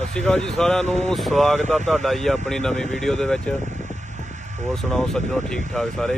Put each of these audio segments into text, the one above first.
ਸਤਿ ਸ਼੍ਰੀ ਅਕਾਲ ਜੀ ਸਾਰਿਆਂ ਨੂੰ, ਸਵਾਗਤ ਆ ਤੁਹਾਡਾ ਜੀ ਆਪਣੀ ਨਵੀਂ ਵੀਡੀਓ ਦੇ ਵਿੱਚ। ਹੋਰ ਸੁਣਾਓ ਸੱਜਣੋ ਠੀਕ ਠਾਕ ਸਾਰੇ?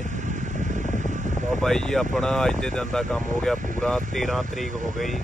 ਲਓ ਬਾਈ ਜੀ, ਆਪਣਾ ਅੱਜ ਦੇ ਦਿਨ ਦਾ ਕੰਮ ਹੋ ਗਿਆ ਪੂਰਾ 13 ਤਰੀਕ ਹੋ ਗਈ।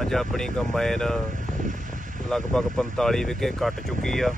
ਅੱਜ ਆਪਣੀ ਕੰਬਾਈਨ ਲਗਭਗ 45 ਵਿਗੇ ਕੱਟ ਚੁੱਕੀ ਆ।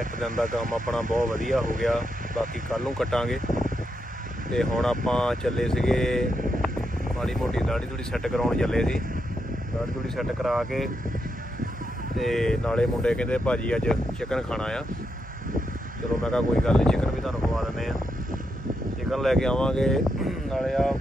ਇੱਕ ਦਿਨ ਦਾ ਕੰਮ ਆਪਣਾ ਬਹੁਤ ਵਧੀਆ ਹੋ ਗਿਆ, ਬਾਕੀ ਕੱਲ ਨੂੰ ਕੱਟਾਂਗੇ। ਤੇ ਹੁਣ ਆਪਾਂ ਚੱਲੇ ਸੀਗੇ, ਮਾੜੀ ਮੋਟੀ ਦਾੜੀ ਦੂੜੀ ਸੈੱਟ ਕਰਾਉਣ ਚੱਲੇ ਸੀ। ਦਾੜੀ ਦੂੜੀ ਸੈੱਟ ਕਰਾ ਕੇ ਤੇ ਨਾਲੇ ਮੁੰਡੇ ਕਹਿੰਦੇ ਭਾਜੀ ਅੱਜ ਚਿਕਨ ਖਾਣਾ ਆ। ਚਲੋ ਮੈਂ ਕਿਹਾ ਕੋਈ ਗੱਲ ਨਹੀਂ ਚਿਕਨ ਵੀ ਤੁਹਾਨੂੰ ਖਵਾ ਦਿੰਦੇ ਆ। ਚਿਕਨ ਲੈ ਕੇ ਆਵਾਂਗੇ, ਨਾਲੇ ਆ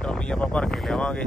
ਟਰਾਮੀ ਆਪਾਂ ਭਰ ਕੇ ਲਿਆਵਾਂਗੇ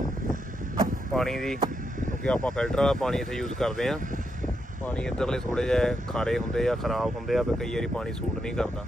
ਪਾਣੀ ਦੀ, ਕਿਉਂਕਿ ਆਪਾਂ ਫਿਲਟਰ ਵਾਲਾ ਪਾਣੀ ਇੱਥੇ ਯੂਜ਼ ਕਰਦੇ ਆ। ਪਾਣੀ ਇੱਧਰਲੇ ਥੋੜੇ ਜਿਹਾ ਖਾਰੇ ਹੁੰਦੇ ਆ, ਖਰਾਬ ਹੁੰਦੇ ਆ, ਵੀ ਕਈ ਵਾਰੀ ਪਾਣੀ ਸੂਟ ਨਹੀਂ ਕਰਦਾ।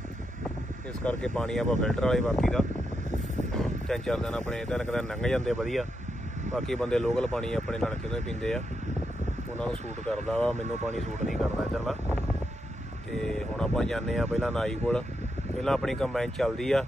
ਇਸ ਕਰਕੇ ਪਾਣੀ ਆਪਾਂ ਫਿਲਟਰ ਵਾਲੇ ਬਾਕੀ ਦਾ। ਤਿੰਨ ਚਾਰ ਦਿਨ ਆਪਣੇ, ਤਿੰਨ ਦਿਨ ਲੰਘ ਜਾਂਦੇ ਵਧੀਆ। ਬਾਕੀ ਬੰਦੇ ਲੋਕਲ ਪਾਣੀ ਆਪਣੇ ਨਲਕੇ ਤੋਂ ਹੀ ਪੀਂਦੇ ਆ। ਉਹਨਾਂ ਨੂੰ ਸੂਟ ਕਰਦਾ ਵਾ, ਮੈਨੂੰ ਪਾਣੀ ਸੂਟ ਨਹੀਂ ਕਰਦਾ ਇੱਧਰਲਾ ਤੇ ਹੁਣ ਆਪਾਂ ਜਾਂਦੇ ਆ ਪਹਿਲਾਂ ਨਾਈ ਕੋਲ। ਪਹਿਲਾਂ ਆਪਣੀ ਕੰਬਾਈਨ ਚੱਲਦੀ ਆ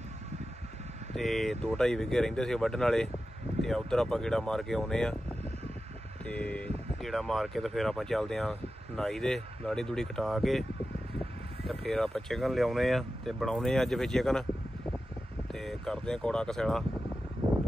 ਤੇ 2.5 ਵਿਗੇ ਰਹਿੰਦੇ ਸੀ ਵੱਢਣ ਵਾਲੇ, ਤੇ ਉਧਰ ਆਪਾਂ ਗੇੜਾ ਮਾਰ ਕੇ ਆਉਨੇ ਆ ਤੇ ਗੇੜਾ ਮਾਰ ਕੇ ਤੇ ਫਿਰ ਆਪਾਂ ਚੱਲਦੇ ਆ ਨਾਈ ਦੇ ਲਾੜੀ ਦੂੜੀ ਕਟਾ ਕੇ ਤੇ ਫਿਰ ਆਪਾਂ ਚਿਕਨ ਲਿਆਉਨੇ ਆ ਤੇ ਬਣਾਉਨੇ ਆ ਅੱਜ ਫਿਰ ਚਿਕਨ। ਤੇ ਕਰਦੇ ਆ ਕੋੜਾ ਕਸੈਲਾ।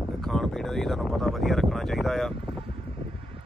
ਤੇ ਖਾਣ ਪੀਣ ਦੀ ਤੁਹਾਨੂੰ ਪਤਾ ਵਧੀਆ ਰੱਖਣਾ ਚਾਹੀਦਾ ਆ।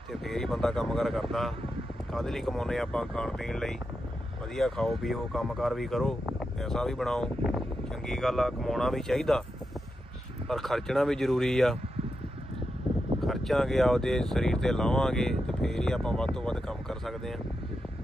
ਤੇ ਫੇਰ ਹੀ ਬੰਦਾ ਕੰਮਕਾਰ ਕਰਦਾ। ਕਾਹਦੇ ਲਈ ਕਮਾਉਨੇ ਆਪਾਂ ਖਾਣ ਪੀਣ ਲਈ? ਵਧੀਆ ਖਾਓ, ਪੀਓ ਕੰਮਕਾਰ ਵੀ ਕਰੋ, ਪੈਸਾ ਵੀ ਬਣਾਓ। ਚੰਗੀ ਗੱਲ ਆ, ਕਮਾਉਣਾ ਵੀ ਚਾਹੀਦਾ, ਪਰ ਖਰਚਣਾ ਵੀ ਜ਼ਰੂਰੀ ਆ। ਖਰਚਾਂਗੇ, ਆਪਦੇ ਸਰੀਰ ਤੇ ਲਾਵਾਂਗੇ ਤੇ ਫੇਰ ਹੀ ਆਪਾਂ ਵੱਧ ਤੋਂ ਵੱਧ ਕੰਮ ਕਰ ਸਕਦੇ ਆ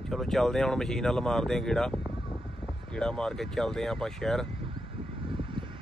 ਚਲੋ ਚੱਲਦੇ ਆ ਹੁਣ ਮਸ਼ੀਨ ਨਾਲ ਮਾਰਦੇ ਆ ਗੇੜਾ। ਗੇੜਾ ਮਾਰ ਕੇ ਚੱਲਦੇ ਆ ਆਪਾਂ ਸ਼ਹਿਰ।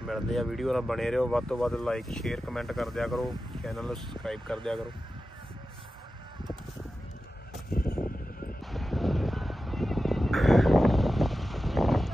ਮਿਲਦੇ ਆ ਵੀਡੀਓ ਨਾਲ ਬਣੇ ਰਹੋ। ਵੱਧ ਤੋਂ ਵੱਧ ਲਾਈਕ ਸ਼ੇਅਰ ਕਮੈਂਟ ਕਰ ਦਿਆ ਕਰੋ। ਚੈਨਲ ਨੂੰ ਸਬਸਕ੍ਰਾਈਬ ਕਰ ਦਿਆ ਕਰੋ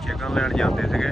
ਚਿਕਨ ਲੈਣ ਜਾਂਦੇ ਸੀਗੇ।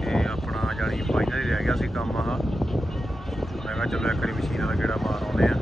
ਤੇ ਆਪਣਾ ਜਾਨੀ ਫਾਈਨਲ ਰਹਿ ਗਿਆ ਸੀ ਕੰਮ ਆਹ। ਮੈਂ ਕਿਹਾ ਚਲੋ ਇੱਕ ਵਾਰੀ ਮਸ਼ੀਨਾਂ ਦਾ ਗੇੜਾ ਮਾਰ ਆਉਂਦੇ ਆ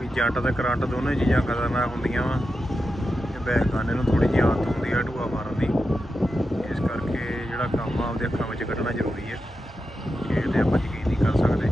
ਵੀ ਜੱਟ ਤੇ ਕਰੰਟ ਦੋਨੇ ਚੀਜ਼ਾਂ ਖਤਰਨਾਕ ਹੁੰਦੀਆਂ ਵਾ। ਤੇ ਬੈਗਾਨੇ ਨੂੰ ਥੋੜੀ ਜਿਹੀ ਆਦਤ ਹੁੰਦੀ ਆ ਢੂਆ ਮਾਰਨ ਦੀ। ਇਸ ਕਰਕੇ ਜਿਹੜਾ ਕੰਮ ਆ ਉਹਦੇ ਅੱਖਾਂ ਵਿੱਚ ਕੱਢਣਾ ਜ਼ਰੂਰੀ ਹੈ ਕਿ ਇਹਦੇ ਆਪਾਂ ਯਕੀਨ ਨਹੀਂ ਕਰ ਸਕਦੇ।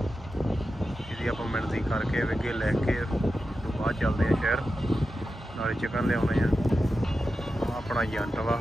ਇਹਦੀ ਆਪਾਂ ਮਿਹਨਤੀ ਕਰਕੇ ਵਿਗੇ ਲੈ ਕੇ ਉਸ ਤੋਂ ਬਾਅਦ ਚੱਲਦੇ ਆ ਸ਼ਹਿਰ। ਨਾਲੇ ਚਿਕਨ ਲਿਆਉਣੇ ਆ ਆਹ ਆਪਣਾ ਏਜੰਟ ਵਾ।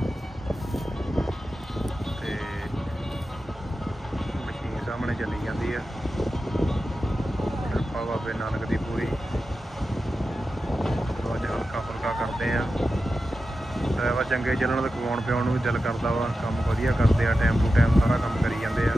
ਡਰਾਈਵਰ ਚੰਗੇ ਚੱਲਣ ਤੇ ਕਮਾਉਣ ਪਿਆਉਣ ਨੂੰ ਵੀ ਦਿਲ ਕਰਦਾ ਵਾ, ਕੰਮ ਵਧੀਆ ਕਰਦੇ ਆ ਟਾਈਮ ਟੂ ਟਾਈਮ ਸਾਰਾ ਕੰਮ ਕਰੀ ਜਾਂਦੇ ਆ।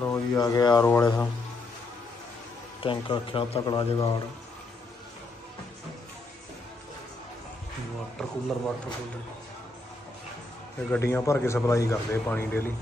ਲੋ ਜੀ, ਆ ਗਏ ਆਰੋ ਵਾਲੇ ਤਾਂ ਟੈਂਕ ਰੱਖਿਆ, ਤਕੜਾ ਜਗਾੜ। ਵਾਟਰ ਕੂਲਰ ਵਾਟਰ ਕੂਲਰ ਇਹ ਗੱਡੀਆਂ ਭਰ ਕੇ ਸਪਲਾਈ ਕਰਦੇ ਪਾਣੀ ਡੇਲੀ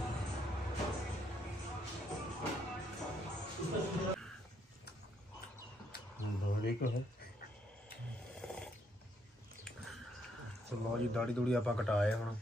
ਚਲੋ ਜੀ ਦਾੜੀ ਦੂੜੀ ਆਪਾਂ ਕਟਾਏ ਹੁਣ।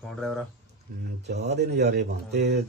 ਕੌਣ ਡਰਾਈਵਰ ਆ? ਹਮ, ਚਾਹ ਦੇ ਨਜ਼ਾਰੇ ਬੰਦੇ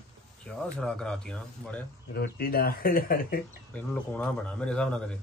ਚਾਹ ਸਰਾ ਕਰਾਤੀਆਂ ਬੜਿਆ ਰੋਟੀ ਦਾ ਨਜ਼ਾਰੇ। ਇਹਨੂੰ ਲੁਕਾਉਣਾ ਬਣਾ ਮੇਰੇ ਹਿਸਾਬ ਨਾਲ ਕਦੇ।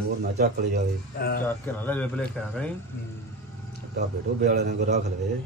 ਹੋਰ ਨਾ ਚੱਕ ਲਈ ਜਾਵੇ। ਚੱਕ ਕੇ ਨਾ ਲੈ ਜੇ ਭਲੇ ਖਿਆ ਕਰੀ ਢਾਬੇ ਢੋਬੇ ਵਾਲੇ ਨੇ ਰੱਖ ਲਵੇ।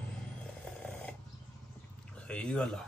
ਸਹੀ ਗੱਲ ਆ।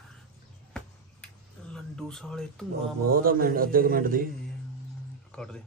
ਲੰਡੂ ਸਾਲੇ ਧੂਆ ਬਹੁਤ ਆ ਮਿੰਟ ਅੱਧੇ ਕੁ ਮਿੰਟ ਦੀ। ਕੱਟ ਦੇ।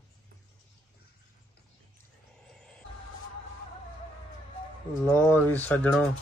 ਲੋ ਵੀ ਸੱਜਣੋ।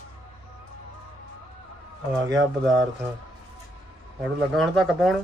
ਆ ਗਿਆ ਪਦਾਰਥ। ਆੜੂ ਲੱਗਾ ਹੁਣ ਤੱਕ ਪਾਉਣ?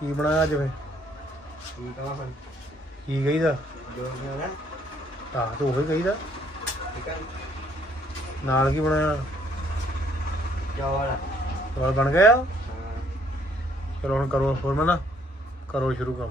ਕੀ ਬਣਾਇਆ ਅੱਜ ਫੇ ਕੀ ਕਹੀਦਾ? ਆਹ ਤੂੰ ਉਹੀ ਕਹੀਦਾ। ਨਾਲ ਕੀ ਬਣਾਇਆ? ਚੌਲ। ਬਣ ਗਏ ਆ? ਚਲੋ ਹੁਣ ਕਰੋ ਹੋਰ ਨਾ ਕਰੋ ਸ਼ੁਰੂ ਕਰ।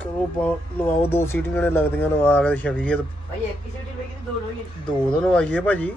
ਕਰੋ ਪਾ- ਲਵਾਓ ਦੋ ਸੀਟੀਆਂ ਨੇ ਲੱਗਦੀਆਂ ਲਵਾ ਕੇ ਤੇ ਛਕੀਏ ਤੇ ਭਾਈ ਇੱਕ ਹੀ ਸੀਟੀ ਵੇਖੀ ਦੋ ਦੋ ਹੀ ਦੋ ਤਾਂ ਲਵਾਈਏ ਭਾਜੀ।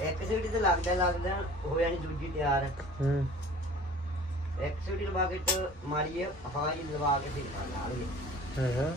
ਇੱਕ ਸੀਟੀ ਤੇ ਲੱਗਦਾ ਲੱਗਦਾ ਹੋ ਜਾਣੀ ਦੂਜੀ ਤਿਆਰ। ਹੂੰ। ਇੱਕ ਸੀਟੀ ਲਵਾ ਕੇ ਤੇ ਮਾਰੀਏ ਹਵਾ ਹੀ ਲਵਾ ਕੇ ਤੇ ਨਾਲ ਹੀ ਹੈ?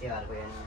ਤਿਆਰ ਹੋ ਜਾਣੀ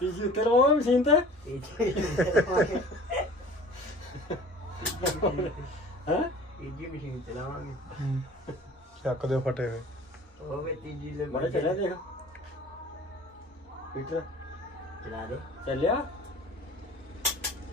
ਤੀਜੀ ਉੱਤੇ ਲਵਾਵਾਂ ਮਸ਼ੀਨ ਤੇ? ਤੀਜੀ ਹੈ? ਤੀਜੀ ਮਸ਼ੀਨ ਚਲਾਵਾਂਗੇ। ਚੱਕ ਦਿਓ ਫਟੇ ਵੇ ਉਹ ਵੀ ਤੀਜੀ ਲੈ ਬੜਾ ਚੱਲਿਆ ਦੇਖ। ਪੀਟਰ ਚਲਾ ਦੇ। ਚੱਲਿਆ?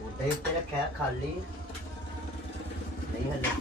ਉੱਤੇ ਉੱਤੇ ਰੱਖਿਆ ਖਾਲੀ। ਨਹੀਂ ਹਲੇ।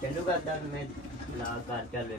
ਤੈਨੂੰ ਕਰਦਾ ਮੈਂ ਲਾ ਕਰ ਚੱਲ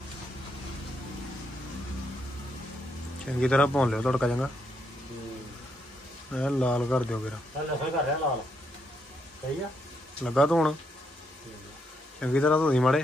ਚੰਗੀ ਤਰ੍ਹਾਂ ਭੁੰਨ ਲਿਓ ਤੜਕਾ ਚੰਗਾ। ਐ ਲਾਲ ਕਰ ਦਿਓ ਵੀਰਾ ਚੱਲ ਲਸਣ ਕਰ ਰਿਹਾ ਲਾਲ। ਸਹੀ ਆ? ਲੱਗਾ ਧੋਣ? ਚੰਗੀ ਤਰ੍ਹਾਂ ਧੋਦੀ ਮਾੜੇ।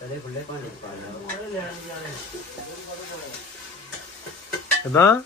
ਤੇਰੇ ਖੁੱਲੇ ਭਾਂਡੇ ਚ ਪਾ ਲੈ ਕਿਦਾਂ?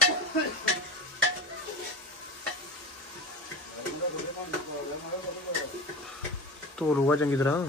ਧੋ ਲੂਗਾ ਚੰਗੀ ਤਰ੍ਹਾਂ।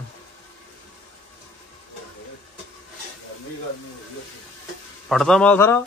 ਪੜਦਾ ਮਾਲ ਸਾਰਾ?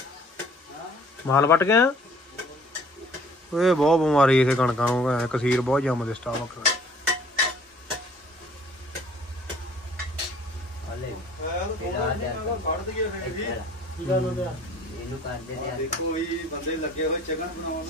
ਮਾਲ ਵੱਟ ਗਿਆ? ਓਏ ਬਹੁਤ ਬਿਮਾਰੀ ਇਥੇ ਕਣਕਾਂ ਨੂੰ ਕਸੀਰ ਬਹੁਤ ਜੰਮਦੇ ਸਟਾਫ ਹਲੇ ਤੇਰਾ ਫੜ ਦਈਏ ਫਿਰ ਵੀ। ਕੀ ਗੱਲ ਹੋ ਗਿਆ? ਇਹਨੂੰ ਕਰ ਦੇ ਤੇ ਦੇਖੋ ਹੀ ਬੰਦੇ ਲੱਗੇ ਹੋਏ ਚਿਕਨ ਬਣਾਉਣ।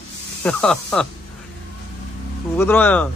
ਤੂੰ ਕਿਧਰੋਂ ਆਇਆ?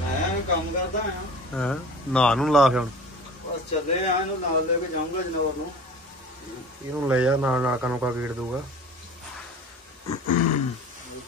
ਮੈਂ ਕੰਮ ਕਰਦਾ ਆ। ਹੈ? ਨਾ ਨੂੰ ਲਾ ਹੁਣ। ਬਸ ਚੱਲੇ ਆ ਇਹਨੂੰ ਨਾਲ ਲੈ ਕੇ ਜਾਊਂਗਾ ਜਨੌਰ ਨੂੰ। ਇਹਨੂੰ ਲੈ ਜਾ ਨਾਲ ਨਾਲ ਕਣਕਾਂ ਕੀੜ ਦੂਗਾ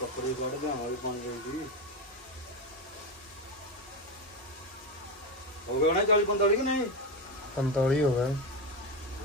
ਕੱਪੜੇ ਕੱਢ ਲਿਆਵਾਂਗੇ ਪਾਣੀ ਦੀ ਹੋ ਗਿਆ ਨਾ 40 45 ਕਿ ਨਹੀਂ? 45 ਹੋ ਗਏ।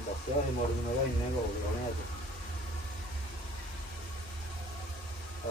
ਦੱਸਿਆ ਸੀ ਮੋੜ ਮੈਂ ਕਿਹਾ ਇੰਨੇ ਕੁ ਹੋ ਗਏ ਹੋਣੇ ਅੱਜ।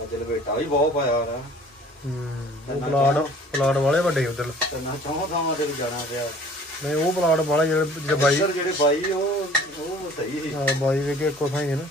ਅੱਜ ਲਵੇਟਾ ਵੀ ਬਹੁਤ ਪਾਇਆ ਰਾ ਹੂੰ ਪਲਾਟ ਪਲਾਟ ਵਾਲੇ ਵੱਡੇ ਉਧਰ। ਤੇ ਨਾ ਚੌਂ ਥਾਵਾਂ ਤੇ ਵੀ ਜਾਣਾ ਪਿਆ। ਨਹੀਂ ਉਹ ਪਲਾਟ ਵਾਲਾ ਜਿਹੜੇ ਜਿਹੜੇ ਬਾਈ ਜਿਹੜੇ ਬਾਈ ਉਹ ਉਹ ਸਹੀ ਸੀ। ਹਾਂ ਬਾਈ ਕੇ ਇੱਕੋ ਥਾਂ ਹੀ ਹੈ ਨਾ।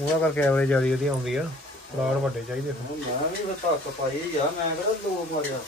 ਉਹਦਾ ਕਰਕੇ ਐਵਰੇਜ ਜ਼ਿਆਦਾ ਵਧੀਆ ਆਉਂਦੀ ਆ। ਪਲਾਟ ਵੱਡੇ ਚਾਹੀਦੇ ਫਿਰ ਹੁਣ ਮੈਂ ਵੀ ਫਿਰ ਧੱਕ ਪਾਈ ਆ ਮੈਂ ਕਿਹੜਾ ਲੋ ਮਾਰਿਆ।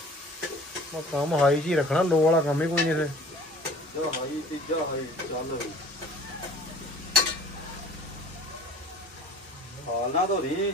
ਮੈਂ ਕੰਮ ਹਾਈ ਹੀ ਰੱਖਣਾ ਲੋ ਵਾਲਾ ਕੰਮ ਹੀ ਕੋਈ ਨਹੀਂ ਇਥੇ। ਜੋ ਹਾਈ ਤੀਜਾ ਹਾਈ ਚੱਲ। ਹਾਲ ਨਾ ਧੋਰੀ।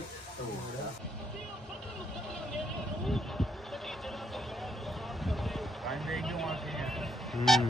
ਹੂੰ।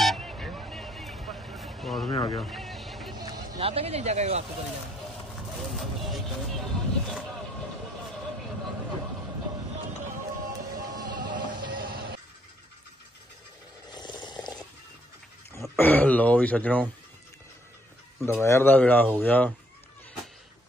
ਬਾਅਦ ਵਿੱਚ ਆ ਗਿਆ। ਨਾ ਤਾਂ ਕਿ ਜਗ੍ਹਾ ਵਾਪਸ ਕਰ ਜਾ ਲੋ ਵੀ ਸੱਜਣੋ ਦੁਪਹਿਰ ਦਾ ਵੇਲਾ ਹੋ ਗਿਆ।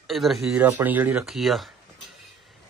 ਇਧਰ ਹੀਰ ਆਪਣੀ ਜਿਹੜੀ ਰੱਖੀ ਆ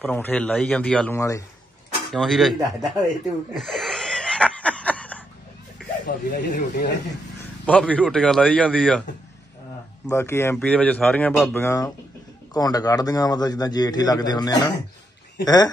ਪਰੌਂਠੇ ਲਾਈ ਜਾਂਦੀ ਆਲੂ ਵਾਲੇ। ਕਿਉਂ ਹੀਰੇ? ਦਾਦਾ ਵੇ ਤੂੰ? ਭਾਬੀ ਰੋਟੀਆਂ ਲਾਈ ਜਾਂਦੀ ਆ। ਬਾਕੀ ਐਮਪੀ ਦੇ ਵਿੱਚ ਸਾਰੀਆਂ ਭਾਬੀਆਂ ਘੁੰਡ ਕੱਢਦੀਆਂ ਮਤਲਬ ਜਿੱਦਾਂ ਜੇਠ ਹੀ ਲੱਗਦੇ ਹੁੰਦੇ ਨਾ। ਹੈ?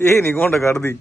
ਇਹ ਨਹੀਂ ਘੁੰਡ ਕੱਢਦੀ।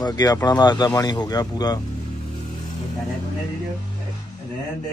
ਬਾਕੀ ਆਪਣਾ ਨਾਸ਼ਤਾ ਪਾਣੀ ਹੋ ਗਿਆ ਪੂਰਾ।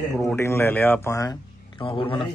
ਤੂੰ ਪ੍ਰੋਟੀਨ ਲੈ ਲਿਆ ਆਪਾਂ ਹੈ। ਕਿਉਂ ਹੋਰ ਮਨਾ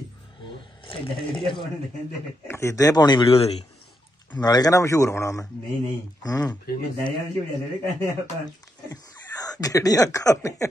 ਇਦਾਂ ਹੀ ਪਾਉਣੀ ਵੀਡੀਓ ਤੇਰੀ। ਨਾਲੇ ਕਹਿੰਦਾ ਮਸ਼ਹੂਰ ਹੋਣਾ ਮੈਂ। ਨਹੀਂ ਨਹੀਂ। ਹੂੰ। ਇਹ ਦਾਦਾ ਵੀਡੀਓ ਲੈ ਕਰਨੇ ਆਪਾਂ। ਕਿਹੜੀਆਂ ਕਰਨੀਆਂ?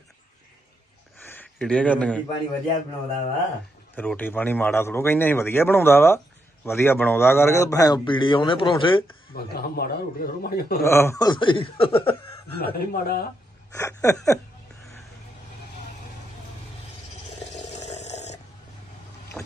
ਕਿਹੜੀਆਂ ਕਰਨੀਆਂ? ਪਾਣੀ ਵਧੀਆ ਬਣਾਉਂਦਾ ਵਾ। ਤੇ ਰੋਟੀ ਪਾਣੀ ਮਾੜਾ ਥੋੜੋ ਕਹਿੰਦੇ ਅਸੀਂ ਵਧੀਆ ਬਣਾਉਂਦਾ ਵਾ ਵਧੀਆ ਬਣਾਉਂਦਾ ਕਰਕੇ ਪੀੜੀ ਆਉਨੇ ਪਰੌਂਠੇ। ਬੰਦਾ ਮਾੜਾ ਰੋਟੀ ਥੋੜਾ ਮਾੜੀ ਆਹੋ ਸਹੀ ਗੱਲ ਆ। ਨਹੀਂ ਮਾੜਾ।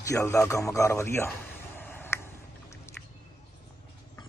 ਚੱਲਦਾ ਕੰਮਕਾਰ ਵਧੀਆ।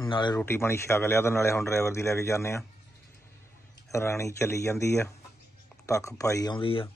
ਨਾਲੇ ਰੋਟੀ ਪਾਣੀ ਛਕ ਲਿਆ ਤੇ ਨਾਲੇ ਹੁਣ ਡਰਾਈਵਰ ਦੀ ਲੈ ਕੇ ਜਾਂਦੇ ਆ। ਰਾਣੀ ਚਲੀ ਜਾਂਦੀ ਆ ਪੱਖ ਪਾਈ ਆਉਂਦੀ ਆ।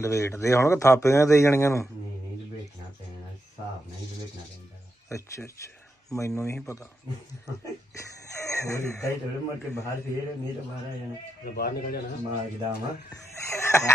ਲਵੇਟਦੇ ਹੁਣ ਕਿ ਥਾਪੀਆਂ ਦੇ ਜਾਣੀਆਂ ਨੂੰ। ਨਹੀਂ ਨਹੀਂ ਲਪੇਟਣਾ ਪੈਣਾ ਹਿਸਾਬ ਨਾਲ ਹੀ ਲਪੇਟਣਾ ਪੈਂਦਾ। ਅੱਛਾ ਅੱਛਾ ਮੈਨੂੰ ਨਹੀਂ ਪਤਾ। ਹੋਰ ਇੱਦਾਂ ਹੀ ਥੋੜੇ ਮੁੜ ਕੇ ਬਾਹਰ ਫੇਰ ਨਹੀਂ ਤਾਂ ਬਾਹਰ ਆ ਜਾਣਾ ਬਾਹਰ ਨਿਕਲ ਜਾਣਾ। ਮਾਰ ਕੇ ਵਾ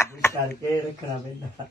ਕੁਝ ਕਰਕੇ ਰੱਖਣਾ ਪੈਂਦਾ।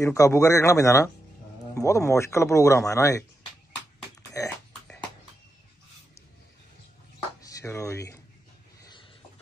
ਇਹਨੂੰ ਕਾਬੂ ਕਰਕੇ ਰੱਖਣਾ ਪੈਂਦਾ ਨਾ। ਬਹੁਤ ਮੁਸ਼ਕਲ ਪ੍ਰੋਗਰਾਮ ਹੈ ਨਾ ਇਹ। ਇਹ। ਚਲੋ ਜੀ।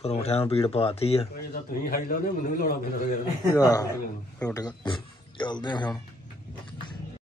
ਪਰੌਂਠਿਆਂ ਨੂੰ ਪੀੜ ਪਾਤੀ ਆ। ਤੁਸੀਂ ਖਾਈ ਲਓ ਨੇ ਮੈਨੂੰ ਲਾਉਣਾ ਪੈਂਦਾ ਫਿਰ। ਆਹ, ਰੋਟੀ ਖਾ- ਚੱਲਦੇ ਹਾਂ ਹੁਣ।